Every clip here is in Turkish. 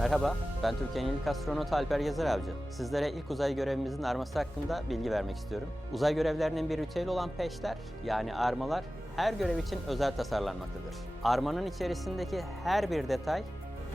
Merhaba, ben Türkiye'nin ilk astronotu Alper Yazar Avcı. Sizlere ilk uzay görevimizin arması hakkında bilgi vermek istiyorum. Uzay görevlerinin bir ritüeli olan peşler, yani armalar, her görev için özel tasarlanmaktadır. Armanın içerisindeki her bir detay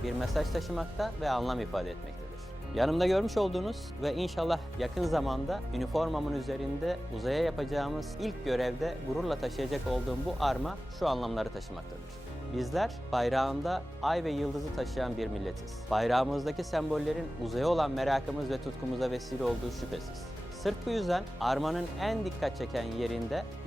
bir mesaj taşımakta ve anlam ifade etmektedir. Yanımda görmüş olduğunuz ve inşallah yakın zamanda üniformamın üzerinde uzaya yapacağımız ilk görevde gururla taşıyacak olduğum bu arma şu anlamları taşımaktadır. Bizler bayrağında ay ve yıldızı taşıyan bir milletiz. Bayrağımızdaki sembollerin uzaya olan merakımız ve tutkumuza vesile olduğu şüphesiz. Sırf bu yüzden armanın en dikkat çeken yerinde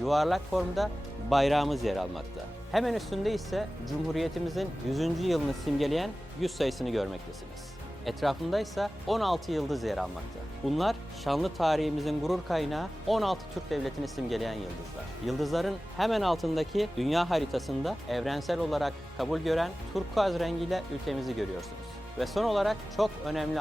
yuvarlak formda bayrağımız yer almakta. Hemen üstünde ise Cumhuriyetimizin 100. yılını simgeleyen 100 sayısını görmektesiniz. Etrafında ise 16 yıldız yer almakta. Bunlar şanlı tarihimizin gurur kaynağı 16 Türk Devleti'ni simgeleyen yıldızlar. Yıldızların hemen altındaki dünya haritasında evrensel olarak kabul gören turkuaz rengiyle ülkemizi görüyorsunuz. Ve son olarak çok önemli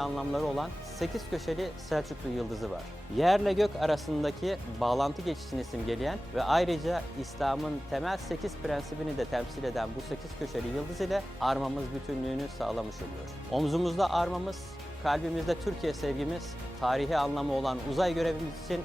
anlamları olan 8 köşeli Selçuklu yıldızı var. Yerle gök arasındaki bağlantı geçişini simgeleyen ve ayrıca İslam'ın temel 8 prensibini de temsil eden bu 8 köşeli yıldız ile armamız bütünlüğünü sağlamış oluyor. Omzumuzda armamız, kalbimizde Türkiye sevgimiz, tarihi anlamı olan uzay görevimiz için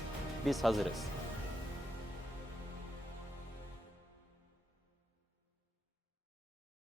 biz hazırız.